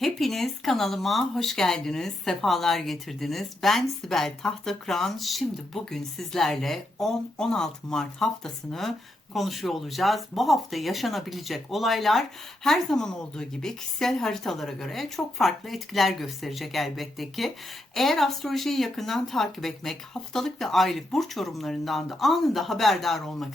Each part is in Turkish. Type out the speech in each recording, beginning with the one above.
Hepiniz kanalıma hoş geldiniz, sefalar getirdiniz. Ben Sibel Tahtakıran. Şimdi bugün sizlerle 10-16 Mart haftasını konuşuyor olacağız. Bu hafta yaşanabilecek olaylar her zaman olduğu gibi kişisel haritalara göre çok farklı etkiler gösterecek elbette ki. Eğer astrolojiyi yakından takip etmek, haftalık ve aylık burç yorumlarından da anında haberdar olmak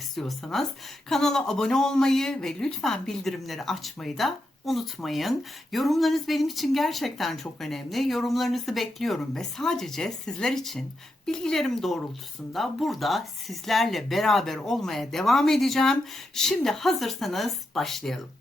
istiyorsanız kanala abone olmayı ve lütfen bildirimleri açmayı da unutmayın. Yorumlarınız benim için gerçekten çok önemli. Yorumlarınızı bekliyorum ve sadece sizler için bilgilerim doğrultusunda burada sizlerle beraber olmaya devam edeceğim. Şimdi hazırsanız başlayalım.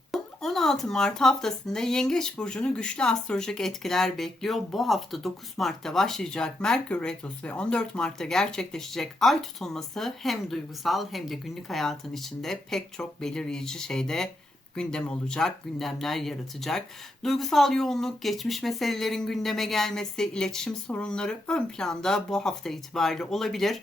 16 Mart haftasında Yengeç Burcu'nu güçlü astrolojik etkiler bekliyor. Bu hafta 9 Mart'ta başlayacak Merkür Retrosu ve 14 Mart'ta gerçekleşecek ay tutulması hem duygusal hem de günlük hayatın içinde pek çok belirleyici şeyde gündem olacak, gündemler yaratacak. Duygusal yoğunluk, geçmiş meselelerin gündeme gelmesi, iletişim sorunları ön planda bu hafta itibariyle olabilir.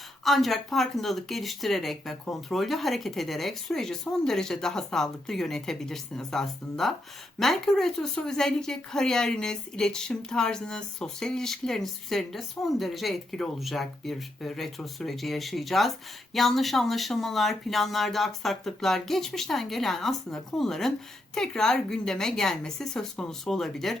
Ancak farkındalık geliştirerek ve kontrollü hareket ederek süreci son derece daha sağlıklı yönetebilirsiniz aslında. Merkür Retrosu özellikle kariyeriniz, iletişim tarzınız, sosyal ilişkileriniz üzerinde son derece etkili olacak bir e, retro süreci yaşayacağız. Yanlış anlaşılmalar, planlarda aksaklıklar, geçmişten gelen aslında konuların tekrar gündeme gelmesi söz konusu olabilir.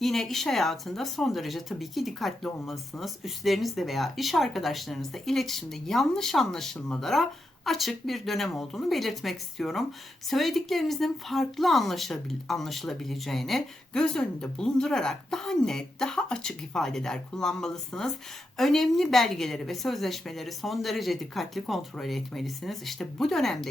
Yine iş hayatında son derece tabii ki dikkatli olmalısınız. Üstlerinizle veya iş arkadaşlarınızla iletişimde yanlış anlaşılmalara açık bir dönem olduğunu belirtmek istiyorum. Söylediklerinizin farklı anlaşabil, anlaşılabileceğini göz önünde bulundurarak daha net, daha açık ifadeler kullanmalısınız. Önemli belgeleri ve sözleşmeleri son derece dikkatli kontrol etmelisiniz. İşte bu dönemde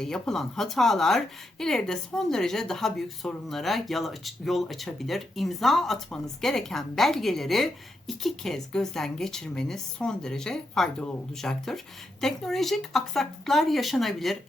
yapılan hatalar ileride son derece daha büyük sorunlara yol açabilir. İmza atmanız gereken belgeleri iki kez gözden geçirmeniz son derece faydalı olacaktır. Teknolojik aksaklıklar yaşanabilir.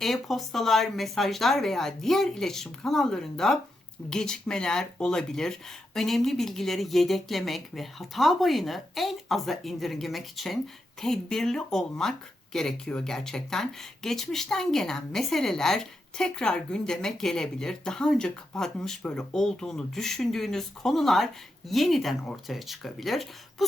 E-postalar, mesajlar veya diğer iletişim kanallarında gecikmeler olabilir. Önemli bilgileri yedeklemek ve hata payını en aza indirgemek için tedbirli olmak gerekiyor gerçekten. Geçmişten gelen meseleler tekrar gündeme gelebilir. Daha önce kapatmış böyle olduğunu düşündüğünüz konular yeniden ortaya çıkabilir. Bu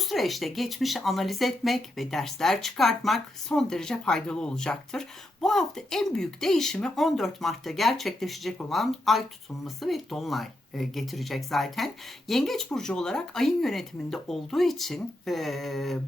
süreçte geçmişi analiz etmek ve dersler çıkartmak son derece faydalı olacaktır. Bu hafta en büyük değişimi 14 Mart'ta gerçekleşecek olan ay tutulması ve dolunay e, getirecek zaten. Yengeç burcu olarak ayın yönetiminde olduğu için e,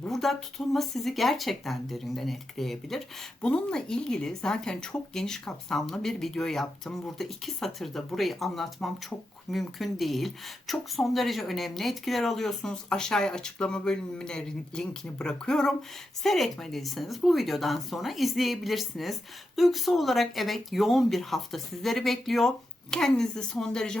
burada tutulma sizi gerçekten derinden etkileyebilir. Bununla ilgili zaten çok geniş kapsamlı bir video yaptım. Burada iki satırda burayı anlatmam çok mümkün değil. Çok son derece önemli etkiler alıyorsunuz. Aşağıya açıklama bölümüne linkini bırakıyorum. Seyretmediyseniz bu videodan sonra izleyebilirsiniz. Duygusal olarak evet yoğun bir hafta sizleri bekliyor. Kendinizi son derece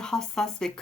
hassas ve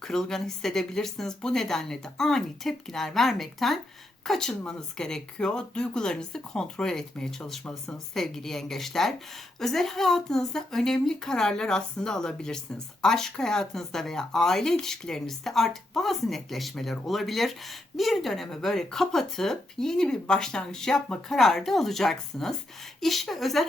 kırılgan hissedebilirsiniz. Bu nedenle de ani tepkiler vermekten kaçınmanız gerekiyor. Duygularınızı kontrol etmeye çalışmalısınız sevgili yengeçler. Özel hayatınızda önemli kararlar aslında alabilirsiniz. Aşk hayatınızda veya aile ilişkilerinizde artık bazı netleşmeler olabilir. Bir dönemi böyle kapatıp yeni bir başlangıç yapma kararı da alacaksınız. İş ve özel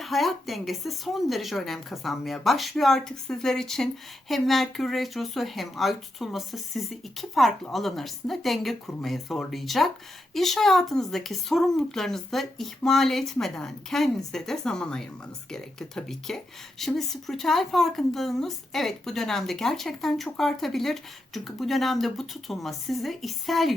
hayat dengesi son derece önem kazanmaya başlıyor artık sizler için. Hem Merkür Retrosu hem Ay tutulması sizi iki farklı alan arasında denge kurmaya zorlayacak. İş hayatınızdaki sorumluluklarınızı ihmal etmeden kendinize de zaman ayırmanız gerekli tabii ki. Şimdi spiritüel farkındalığınız evet bu dönemde gerçekten çok artabilir. Çünkü bu dönemde bu tutulma sizi içsel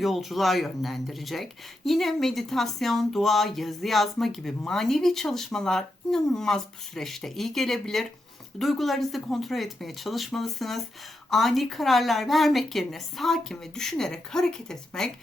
yolculuğa yönlendirecek. Yine meditasyon, dua, yazı yazma gibi manevi çalışmalar inanılmaz bu süreçte iyi gelebilir. Duygularınızı kontrol etmeye çalışmalısınız. Ani kararlar vermek yerine sakin ve düşünerek hareket etmek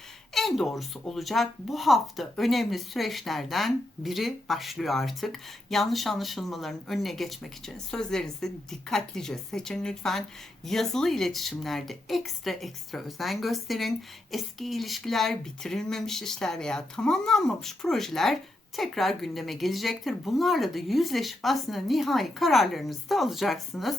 en doğrusu olacak. Bu hafta önemli süreçlerden biri başlıyor artık. Yanlış anlaşılmaların önüne geçmek için sözlerinizi dikkatlice seçin lütfen. Yazılı iletişimlerde ekstra ekstra özen gösterin. Eski ilişkiler, bitirilmemiş işler veya tamamlanmamış projeler tekrar gündeme gelecektir. Bunlarla da yüzleşip aslında nihai kararlarınızı da alacaksınız.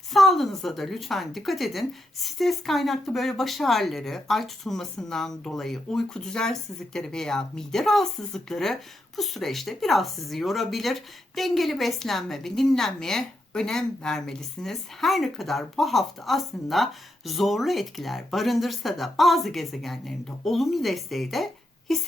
Sağlığınıza da lütfen dikkat edin. Stres kaynaklı böyle baş ağrıları, ay tutulmasından dolayı uyku düzensizlikleri veya mide rahatsızlıkları bu süreçte biraz sizi yorabilir. Dengeli beslenme ve dinlenmeye önem vermelisiniz. Her ne kadar bu hafta aslında zorlu etkiler barındırsa da bazı gezegenlerinde olumlu desteği de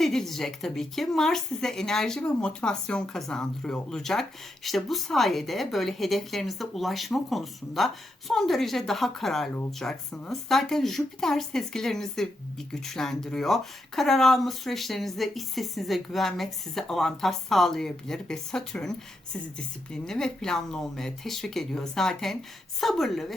hissedilecek tabii ki. Mars size enerji ve motivasyon kazandırıyor olacak. İşte bu sayede böyle hedeflerinize ulaşma konusunda son derece daha kararlı olacaksınız. Zaten Jüpiter sezgilerinizi bir güçlendiriyor. Karar alma süreçlerinizde iç sesinize güvenmek size avantaj sağlayabilir ve Satürn sizi disiplinli ve planlı olmaya teşvik ediyor. Zaten sabırlı ve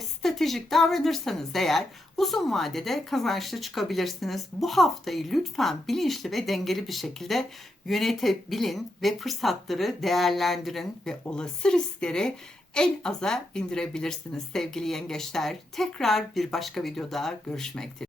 stratejik davranırsanız eğer uzun vadede kazançlı çıkabilirsiniz. Bu haftayı lütfen bilinçli ve dengeli bir şekilde yönetebilin ve fırsatları değerlendirin ve olası riskleri en aza indirebilirsiniz sevgili yengeçler. Tekrar bir başka videoda görüşmek dileğiyle.